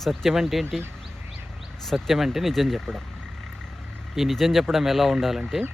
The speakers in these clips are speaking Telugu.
సత్యం అంటే ఏంటి సత్యం అంటే నిజం చెప్పడం. ఈ నిజం చెప్పడం ఎలా ఉండాలంటే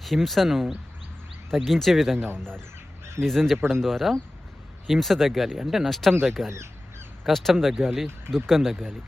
హింసను తగ్గించే విధంగా ఉండాలి. నిజం చెప్పడం ద్వారా హింస తగ్గాలి అంటే నష్టం తగ్గాలి కష్టం తగ్గాలి దుఃఖం తగ్గాలి.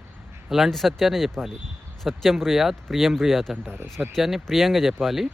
అలాంటి సత్యాన్ని చెప్పాలి. సత్యం ప్రియాత్ ప్రియం ప్రియాత్ అంటారు. సత్యాన్ని ప్రియంగా చెప్పాలి.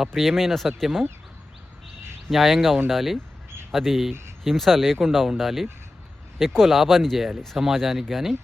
ఆ ప్రియమైన సత్యము న్యాయంగా ఉండాలి. అది హింస లేకుండా ఉండాలి. ఎక్కువ లాభాన్ని చేయాలి సమాజానికి కానీ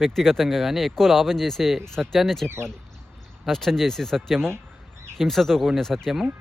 వ్యక్తిగతంగా కానీ ఎక్కువ లాభం చేసే సత్యాన్నే చెప్పాలి. నష్టం చేసే సత్యము హింసతో కూడిన సత్యము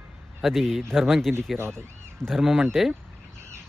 అది ధర్మం కిందికి రాదు. ధర్మం అంటే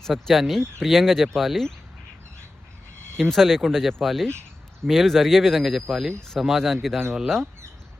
సత్యాన్ని ప్రియంగా చెప్పాలి హింస లేకుండా చెప్పాలి మేలు జరిగే విధంగా చెప్పాలి. సమాజానికి దానివల్ల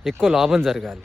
ఎక్కువ లాభం జరగాలి.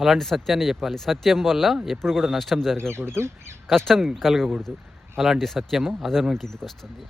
అలాంటి సత్యాన్ని చెప్పాలి. సత్యం వల్ల ఎప్పుడు కూడా నష్టం జరగకూడదు కష్టం కలగకూడదు. అలాంటి సత్యము అధర్మం కిందికి వస్తుంది.